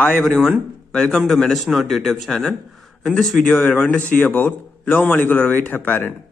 Hi everyone, welcome to Medicine Note YouTube channel. In this video, we are going to see about low molecular weight heparin.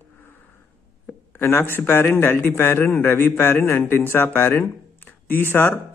Enoxaparin, dalteparin, reviparin and tinzaparin. These are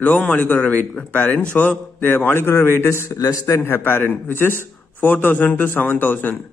low molecular weight heparin. So, their molecular weight is less than heparin, which is 4000 to 7000.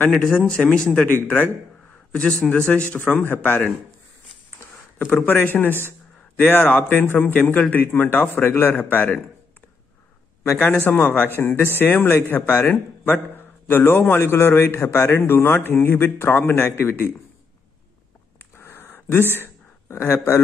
And it is a semi-synthetic drug, which is synthesized from heparin. The preparation is they are obtained from chemical treatment of regular heparin. Mechanism of action it is same like heparin, but the low molecular weight heparin do not inhibit thrombin activity. This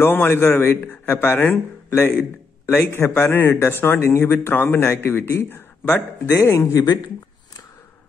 low molecular weight heparin, like, like heparin, it does not inhibit thrombin activity, but they inhibit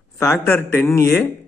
factor 10A.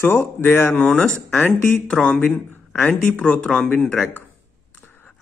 So they are known as anti-thrombin, anti-prothrombin drug.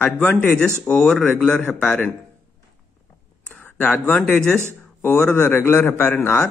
Advantages over regular heparin. The advantages over the regular heparin are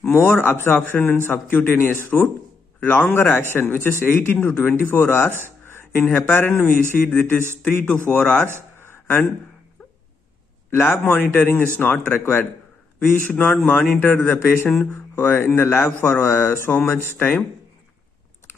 more absorption in subcutaneous route, longer action which is 18 to 24 hours. In heparin we see it is 3 to 4 hours and lab monitoring is not required. We should not monitor the patient in the lab for uh, so much time.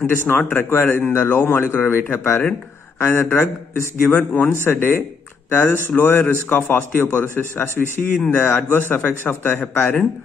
It is not required in the low molecular weight heparin and the drug is given once a day, there is lower risk of osteoporosis. As we see in the adverse effects of the heparin,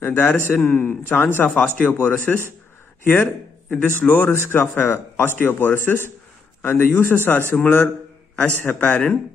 there is a chance of osteoporosis. Here, it is low risk of uh, osteoporosis and the uses are similar as heparin.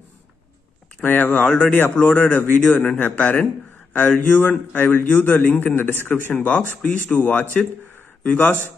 I have already uploaded a video in heparin. I will give an, I will give the link in the description box. Please do watch it because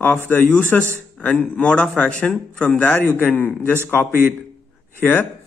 of the uses and mode of action. From there you can just copy it here.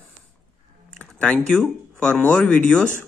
Thank you. For more videos,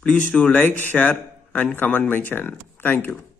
please do like, share and comment my channel. Thank you.